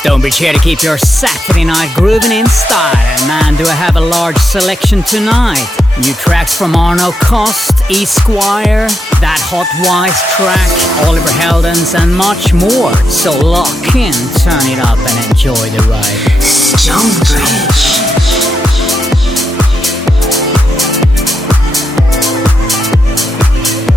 Stonebridge here to keep your Saturday night grooving in style. And man, do I have a large selection tonight. New tracks from Arno Cost, Esquire, that Hot Wise track, Oliver Heldens, and much more. So lock in, turn it up, and enjoy the ride. Stonebridge.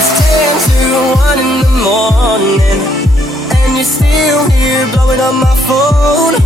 It's 10 to 1 in the morning you're still here blowing up my phone.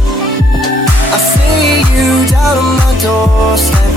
I see you down on my doorstep.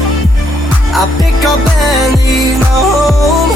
I pick up and leave my home.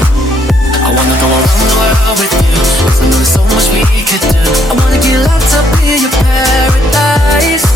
I wanna go around the world with you. Cause I know there's so much we could do. I wanna get locked up in your paradise.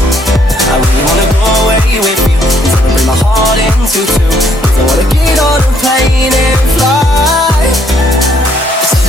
I really wanna go away with you. Cause I'll bring my heart into two. Cause I wanna get on a plane and fly.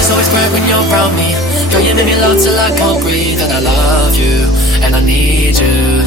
It's always bright when you're around me. Girl, you make me love till I can't breathe. And I love you, and I need you.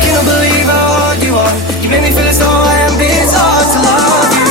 Can't believe how hard you are. You make me feel as though I am being taught to love you.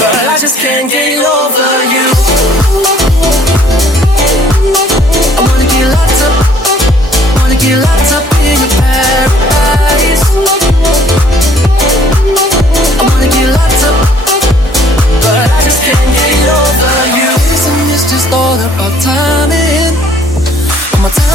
But I just can't get enough.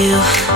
you.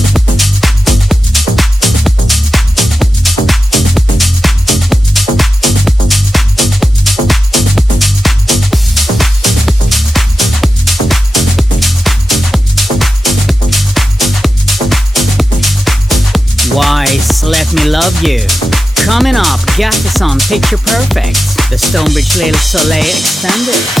Coming off, Gason, picture Perfect, the Stonebridge Little Soleil Extended.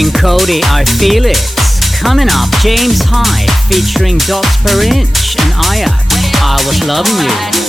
featuring Cody, I Feel It. Coming up, James Hype featuring Dots Per Inch and Ayak, I Was Loving You.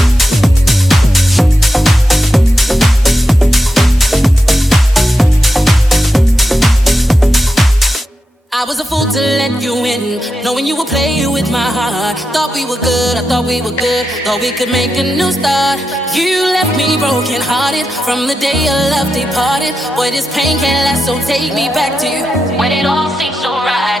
let you in, knowing you were playing with my heart. Thought we were good, I thought we were good, thought we could make a new start. You left me broken hearted from the day your love departed. Boy, this pain can't last, so take me back to you. When it all seems so right,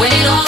when it all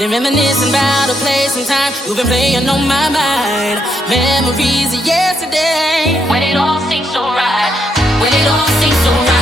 Sitting reminiscing about a place and time you've been playing on my mind. Memories of yesterday. When it all seems so right. When it all seems so right.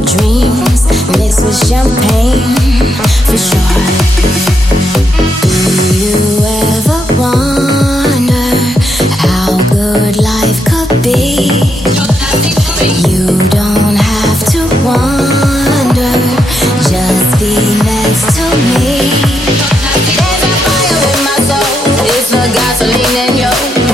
Put it out.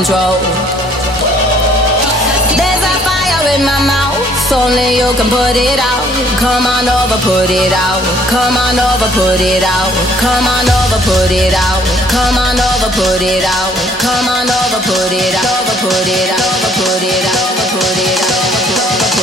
Control. There's a fire in my mouth, only you can put it out. Come on over, put it out. Come on over, put it out. Come on over, put it out. Come on over, put it out. Come on over, put it out. Over, put it out. Over, put it out. Over, put it out. Oliver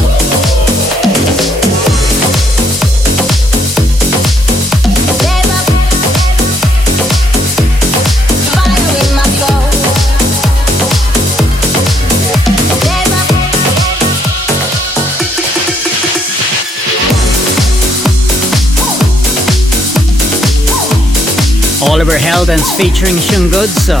Heldens featuring Shungudzo.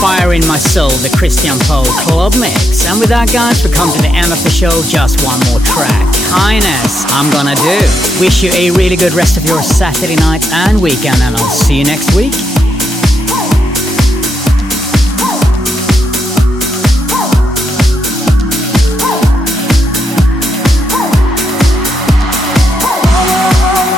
Fire in My Soul, the Christian Paul Club Mix. And with that, guys, we come to the end of the show. Just one more track. Highness, I'm gonna do. Wish you a really good rest of your Saturday night and weekend, and I'll see you next week.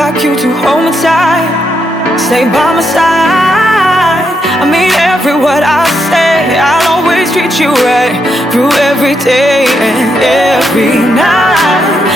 Like you to hold me tight, stay by my side. I mean every word I say, I'll always treat you right through every day and every night.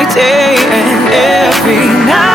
Every day and every night.